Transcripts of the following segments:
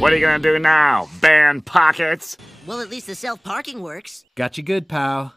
What are you gonna do now? Ban pockets? Well, at least the self-parking works. Got you good, pal.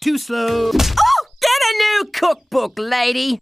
Too slow. Oh, get a new cookbook, lady.